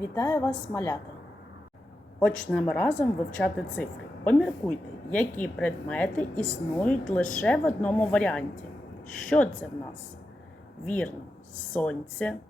Вітаю вас, малята! Почнемо разом вивчати цифри. Поміркуйте, які предмети існують лише в одному варіанті. Що це в нас? Вірно, сонце,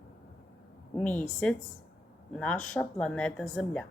місяць, наша планета Земля.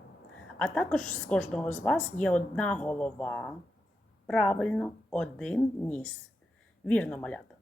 А також з кожного з вас є одна голова. Правильно, один ніс. Вірно, малята.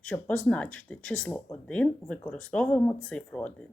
Щоб позначити число 1, використовуємо цифру 1.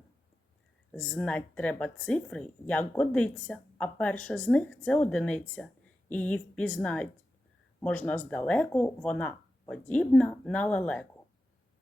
Знать треба цифри, як годиться, а перша з них це одиниця. Її впізнать можна здалеку, вона подібна на лелеку.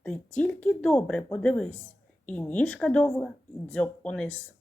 Ти тільки добре подивись, і ніжка довга, і дзьоб униз.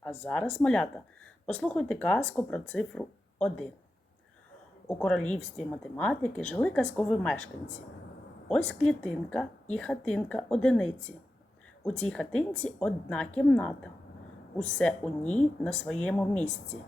А зараз, малята, послухайте казку про цифру 1. У королівстві математики жили казкові мешканці. Ось клітинка і хатинка одиниці. У цій хатинці одна кімната. Усе у ній на своєму місці.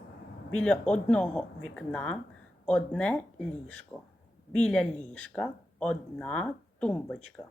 Біля одного вікна одне ліжко. Біля ліжка одна тумбочка.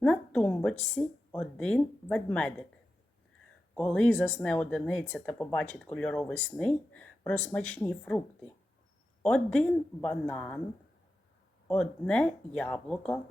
На тумбочці один ведмедик. Коли засне одиниця та побачить кольорові сни про смачні фрукти. Один банан, одне яблуко,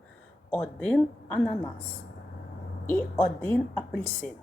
один ананас і один апельсин.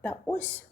Та ось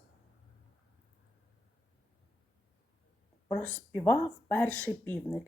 проспівав перший півник.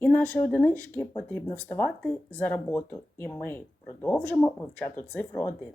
І нашій одиничці потрібно вставати за роботу, і ми продовжимо вивчати цифру 1.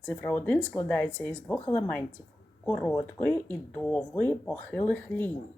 Цифра 1 складається із двох елементів короткої і довгої похилих ліній.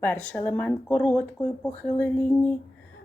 Перший елемент короткої похилої лінії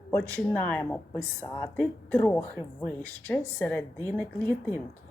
починаємо писати трохи вище середини клітинки.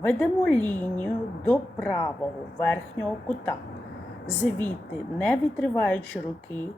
Ведемо лінію до правого верхнього кута. Звідти, не відриваючи руки,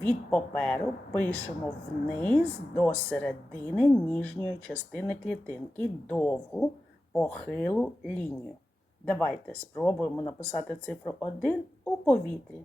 від паперу пишемо вниз до середини ніжньої частини клітинки довгу похилу лінію. Давайте спробуємо написати цифру 1 у повітрі.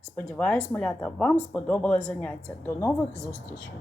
Сподіваюсь, малята, вам сподобалось заняття. До нових зустрічей!